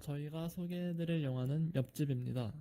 저희가 소개해드릴 영화는 옆집입니다.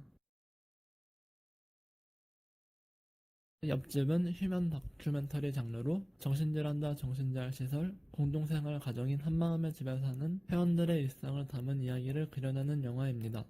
옆집은 휴먼 다큐멘터리 장르로 정신질환자 정신재활시설, 공동생활 가정인 한마음의 집에 사는 회원들의 일상을 담은 이야기를 그려내는 영화입니다.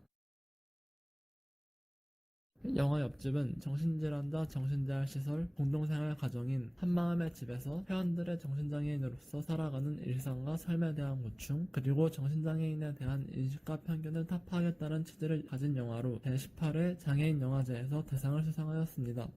영화 옆집은 정신질환자 정신재활 시설 공동생활 가정인 한마음의 집에서 회원들의 정신장애인으로서 살아가는 일상과 삶에 대한 고충 그리고 정신장애인에 대한 인식과 편견을 타파하겠다는 취지를 가진 영화로 제18회 장애인 영화제에서 대상을 수상하였습니다.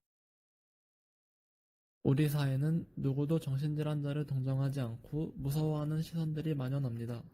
우리 사회는 누구도 정신질환자를 동정하지 않고 무서워하는 시선들이 만연합니다.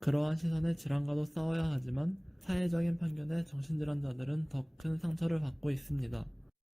그러한 시선의 질환과도 싸워야 하지만 사회적인 편견에 정신질환자들은 더 큰 상처를 받고 있습니다.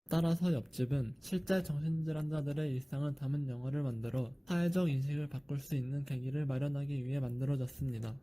따라서 옆집은 실제 정신질환자들의 일상을 담은 영화를 만들어 사회적 인식을 바꿀 수 있는 계기를 마련하기 위해 만들어졌습니다.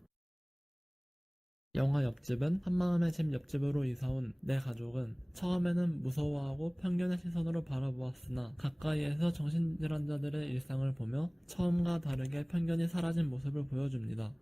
영화 옆집은 한마음의 집 옆집으로 이사온 내 가족은 처음에는 무서워하고 편견의 시선으로 바라보았으나 가까이에서 정신질환자들의 일상을 보며 처음과 다르게 편견이 사라진 모습을 보여줍니다.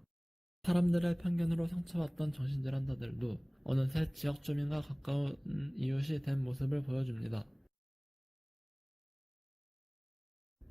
사람들의 편견으로 상처받던 정신질환자들도 어느새 지역 주민과 가까운 이웃이 된 모습을 보여줍니다.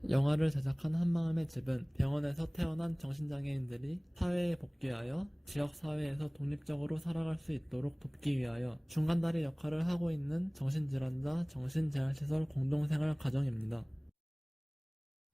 영화를 제작한 한마음의 집은 병원에서 태어난 정신장애인들이 사회에 복귀하여 지역사회에서 독립적으로 살아갈 수 있도록 돕기 위하여 중간다리 역할을 하고 있는 정신질환자 정신재활시설 공동생활 가정입니다.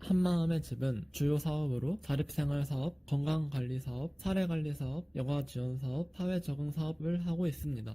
한마음의 집은 주요 사업으로 자립생활사업, 건강관리사업, 사례관리사업, 영아지원사업, 사회적응사업을 하고 있습니다.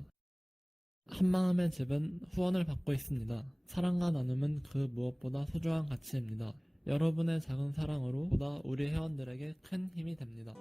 한마음의 집은 후원을 받고 있습니다. 사랑과 나눔은 그 무엇보다 소중한 가치입니다. 여러분의 작은 사랑으로 보다 우리 회원들에게 큰 힘이 됩니다.